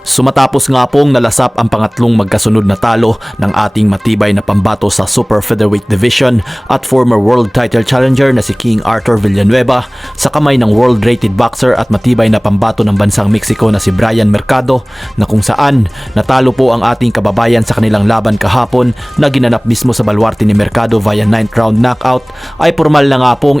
Sumatapos nga pong nalasap ang pangatlong magkasunod na talo ng ating matibay na pambato sa Super Featherweight Division at former world title challenger na si King Arthur Villanueva sa kamay ng world rated boxer at matibay na pambato ng bansang Mexico na si Brian Mercado na kung saan natalo po ang ating kababayan sa kanilang laban kahapon na ginanap mismo sa balwarte ni Mercado via 9th round knockout ay formal na nga pong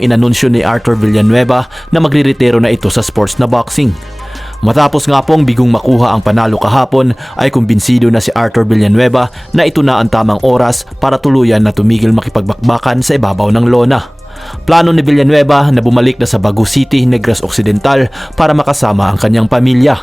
inanunsyo ni Arthur Villanueva na magriretiro na ito sa sports na boxing. Matapos nga pong bigong makuha ang panalo kahapon ay kumbinsido na si Arthur Villanueva na ito na ang tamang oras para tuluyan na tumigil makipagbakbakan sa ibabaw ng lona. Plano ni Villanueva na bumalik na sa Bagu City, Negros Occidental para makasama ang kanyang pamilya.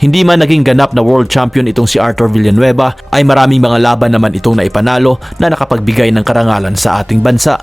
Hindi man naging ganap na world champion itong si Arthur Villanueva ay maraming mga laban naman itong naipanalo na nakapagbigay ng karangalan sa ating bansa.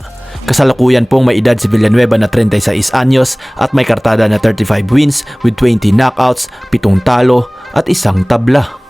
Kasalukuyan pong may edad si Villanueva na 36 anyos at may kartada na 35 wins with 20 knockouts, 7 talo at isang tabla.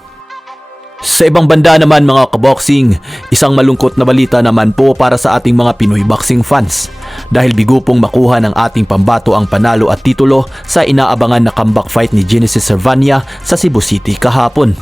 Sa ibang banda naman mga kaboxing, isang malungkot na balita naman po para sa ating mga Pinoy boxing fans. Dahil bigo pong makuha ng ating pambato ang panalo at titulo sa inaabangan na comeback fight ni Genesis Servania sa Cebu City kahapon.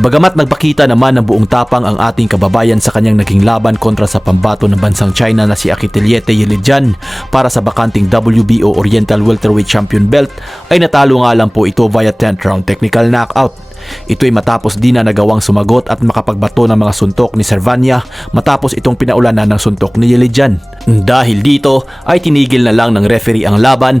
Bagamat nagpakita naman ng buong tapang ang ating kababayan sa kanyang naging laban kontra sa pambato ng bansang China na si Akiteliete Yilidjan para sa bakanting WBO Oriental Welterweight Champion belt ay natalo nga lang po ito via 10th round technical knockout. Ito'y matapos di na nagawang sumagot at makapagbato ng mga suntok ni Servania matapos itong pinaulanan ng suntok ni Yelidjan. Dahil dito ay tinigil na lang ng referee ang laban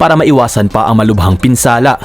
para maiwasan pa ang malubhang pinsala.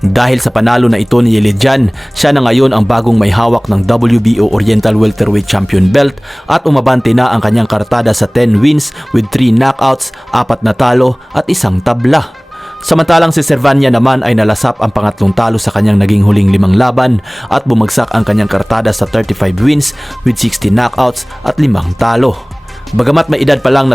Dahil sa panalo na ito ni Yelidjan, siya na ngayon ang bagong may hawak ng WBO Oriental Welterweight Champion belt at umabante na ang kanyang kartada sa 10 wins with 3 knockouts, 4 na talo at isang tabla. Samantalang si Servania naman ay nalasap ang pangatlong talo sa kanyang naging huling limang laban at bumagsak ang kanyang kartada sa 35 wins with 60 knockouts at limang talo. Bagamat may edad pa lang na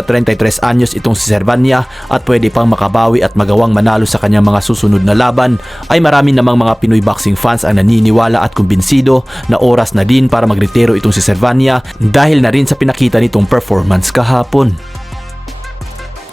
33 anyos itong si Servania at pwede pang makabawi at magawang manalo sa kanyang mga susunod na laban, ay marami namang mga Pinoy boxing fans ang naniniwala at kumbinsido na oras na din para magretiro itong si Servania dahil na rin sa pinakita nitong performance kahapon.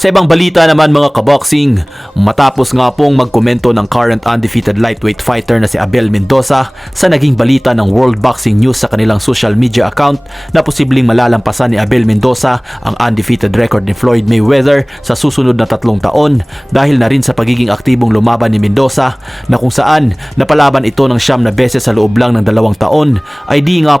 Sa ibang balita naman mga kaboxing, matapos nga pong magkomento ng current undefeated lightweight fighter na si Abel Mendoza sa naging balita ng World Boxing News sa kanilang social media account na posibleng malalampasan ni Abel Mendoza ang undefeated record ni Floyd Mayweather sa susunod na tatlong taon dahil na rin sa pagiging aktibong lumaban ni Mendoza na kung saan napalaban ito ng siyam na beses sa loob lang ng dalawang taon. Ay di nga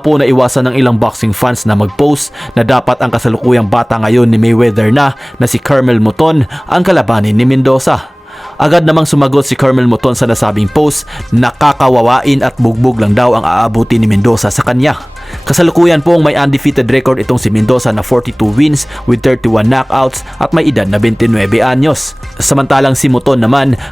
po naiwasan ng ilang boxing fans na mag-post na dapat ang kasalukuyang bata ngayon ni Mayweather na na si Carmel Moton ang kalabanin ni Mendoza. Agad namang sumagot si Carmel Moton sa nasabing post na kakawawain at bugbog lang daw ang aabuti ni Mendoza sa kanya. Kasalukuyan pong may undefeated record itong si Mendoza na 42 wins with 31 knockouts at may edad na 29 anyos. Samantalang si Moton naman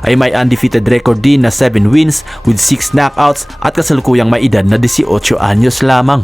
ay may undefeated record din na 7 wins with 6 knockouts at kasalukuyang may edad na 18 anyos lamang.